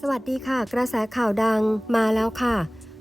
สวัสดีค่ะ กระแสข่าวดังมาแล้วค่ะ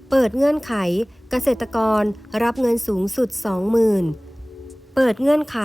เปิดเงื่อนไข เกษตรกรรับเงินสูงสุด 20,000 เปิดเงื่อนไข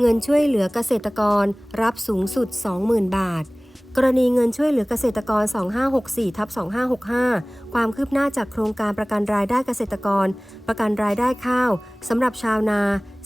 เงินช่วยเหลือเกษตรกรรับสูงสุด 20,000 บาท กรณีเงินช่วยเหลือเกษตรกร 2564ทับ2565 ความคืบหน้าจากโครงการประกันรายได้เกษตรกร ประกันรายได้ข้าวสำหรับชาวนา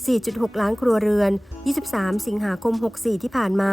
4.6 ล้านครัวเรือน 23 สิงหาคม 64 ที่ผ่านมา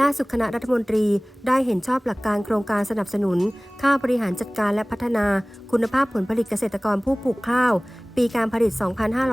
ล่าสุดคณะรัฐมนตรีได้เห็นชอบหลักการโครงการสนับสนุน ค่าบริหารจัดการและพัฒนา คุณภาพผลผลิตเกษตรกรผู้ปลูกข้าว ปีการผลิต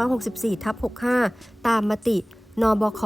2564ทับ65 ตามมติ นบข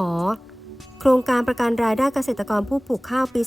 โครงการประกันรายได้เกษตรกรผู้ปลูกข้าวปี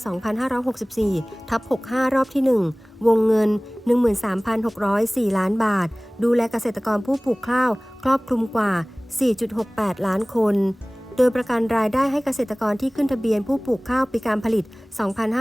2564 ทับ 65 รอบที่ 1 วงเงิน 13,604 ล้านบาท ดูแลเกษตรกรผู้ปลูกข้าว ครอบคลุมกว่า 4.68 ล้านคน โดยประกันรายได้ให้เกษตรกรที่ขึ้นทะเบียนผู้ปลูกข้าวปีการผลิต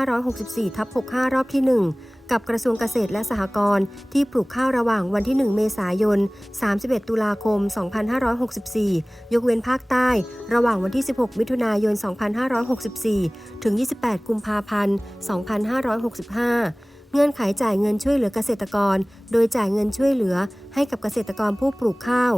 2564ทับ65 รอบที่ 1 กับกระทรวงเกษตรและสหกรณ์ที่ปลูกข้าวระหว่างวันที่ 1 เมษายน 31 ตุลาคม 2564 ยกเว้นภาคใต้ ระหว่างวันที่ 16 มิถุนายน 2564 ถึง 28 กุมภาพันธ์ 2565เงื่อนไขจ่ายเงินช่วยเหลือเกษตรกร โดยจ่ายเงินช่วยเหลือให้กับเกษตรกรผู้ปลูกข้าว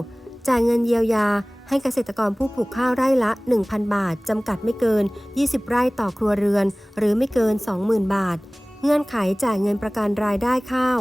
จ่ายเงินเยียวยา ให้เกษตรกรผู้ปลูกข้าวไร่ละ 1,000 บาท จำกัดไม่เกิน 20 ไร่ต่อครัวเรือน หรือไม่เกิน 20,000 บาท เงื่อนไขจ่ายเงินประกันรายได้ข้าว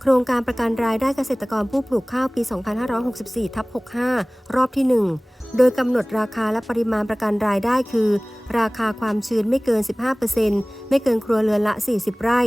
โครงการประกันรายได้เกษตรกรผู้ปลูกข้าวปี 2564ทับ65 รอบที่ 1 โดยกำหนดราคาและปริมาณประกันรายได้คือ ราคาความชื้นไม่เกิน 15%ไม่เกินครัวเรือนละ 40 ไร่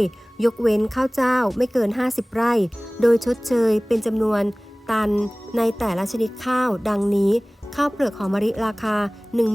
ยกเว้นข้าวเจ้าไม่เกิน 50 ไร่ โดยชดเชยเป็นจำนวน ตัน ในแต่ละชนิดข้าว ดังนี้ ข้าวเปลือกหอมมะลิราคา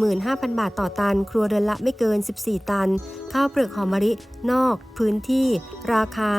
15,000 บาทต่อตัน ครัวเรือนละไม่เกิน 14 ตัน ข้าวเปลือกหอมมะลินอก พื้นที่ ราคา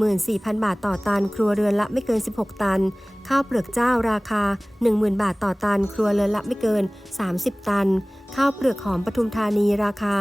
14,000 บาทต่อตัน ครัวเรือนละไม่เกิน 16 ตัน ข้าวเปลือกเจ้าราคา 10,000 บาทต่อตัน ครัวเรือนละไม่เกิน 30 ตัน ข้าวเปลือกหอมปทุมธานีราคา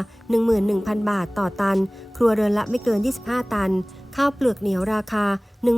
11,000 บาทต่อตัน ครัวเรือนละไม่เกิน 25 ตัน ข้าวเปลือกเหนียวราคา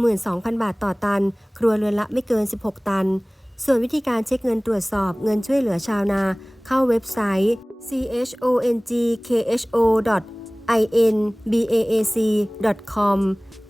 12,000 บาทต่อตัน ครัวเรือนละไม่เกิน 16 ตัน ส่วนวิธีการเช็คเงินตรวจสอบเงินช่วยเหลือชาวนา เข้าเว็บไซต์ chongkho.inbaac.com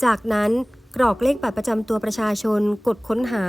จากนั้นกรอกเลขบัตรประจำตัวประชาชน กดค้นหา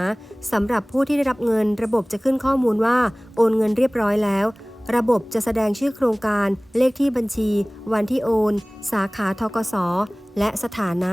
สำหรับผู้ที่ได้รับเงินระบบจะขึ้นข้อมูลว่า โอนเงินเรียบร้อยแล้ว ระบบจะแสดงชื่อโครงการ เลขที่บัญชี วันที่โอน สาขาทกส และสถานะ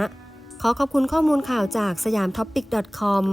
ขอขอบคุณข้อมูลข่าวจากสยามท็อปปิก .com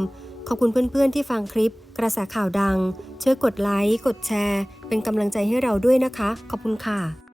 ขอบคุณเพื่อนๆที่ฟังคลิป กระแสข่าวดัง ช่วยกดไลค์ กดแชร์ เป็นกำลังใจให้เราด้วยนะคะ ขอบคุณค่ะ